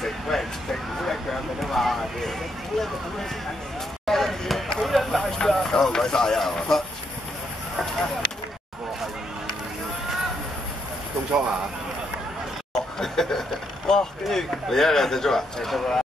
食喂食股一腳嘅啫嘛，好唔該晒啊！我係東倉啊！哇！跟住你一兩隻足啊？隻足啦！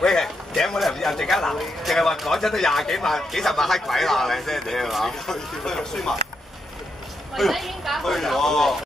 喂，頸冇理由又陣間嗱，淨係話講真都廿幾萬、幾十萬閪鬼啦，你先，你係嘛？輸埋。女仔已經搞好咗。咗。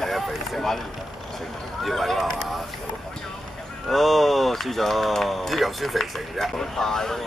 係啊，肥成玩要位喎係嘛？哦，輸咗。呢又輸肥城啫。大咯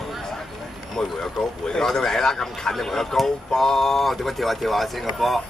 咁咪回有高，回個都嚟啦，咁近就回有高波，點解跳下跳下先個波？好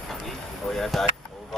嘢仔，好波。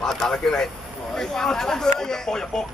發達啦經理！波入波。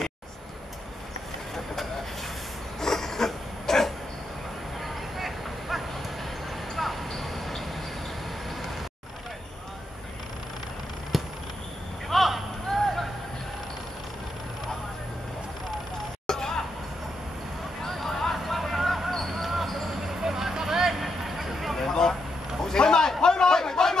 開埋去埋去埋，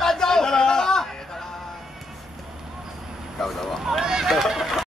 大走得啦！夠到啊！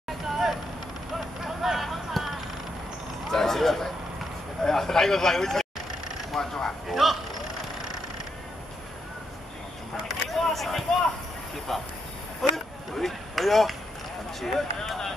真係少一嚟。係啊，睇個勢好似。冇人中啊！係啊！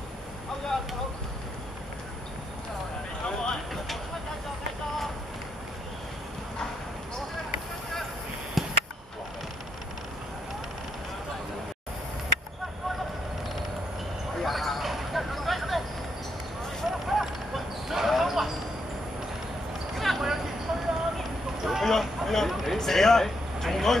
射啦，仲佢。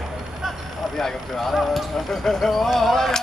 邊係咁上下啦？哇，好啦嘅。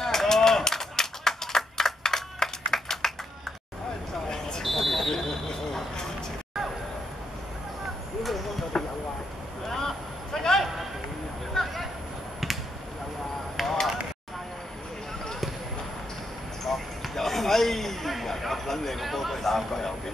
哎呀，咁撚靚個波都打個右邊，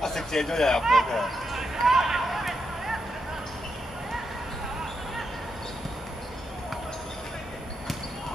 一食射咗又入到喎。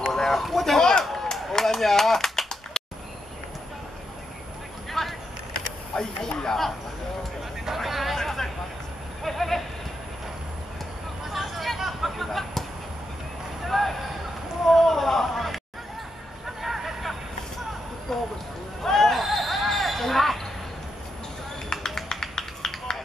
我叻啊！我屌啊嘢啊！哎呀！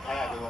睇下佢喎。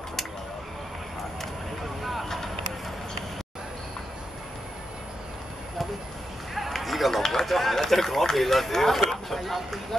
呢個龍一張係一張嗰邊啦，屌！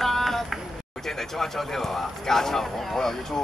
好正嚟租一租添係嘛？加抽，我又要租喎。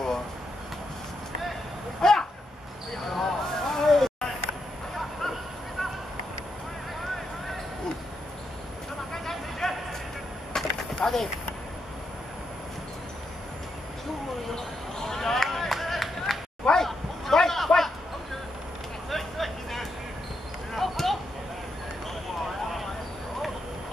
搞掂。喂喂喂！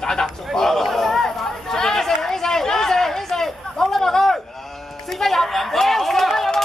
打打。A 四 A 四 A 四 A 四，攞啦埋佢，四分入，屌四分入啊！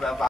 咁樣翻。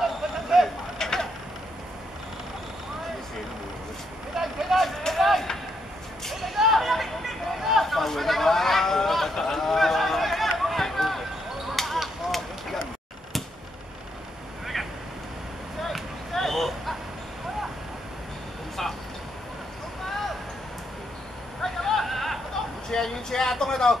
處啊遠處啊，東喺度。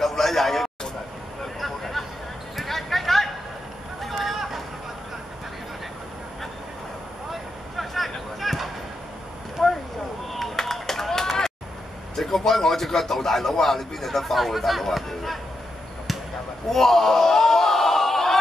咁撚曳嘅。直個波我隻腳度大佬啊！你邊有得翻我，大佬啊！哇！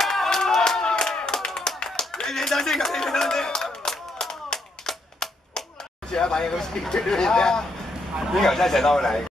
你你等先，你等先。好。似一把嘢好。似，呢球真係射得好。靚。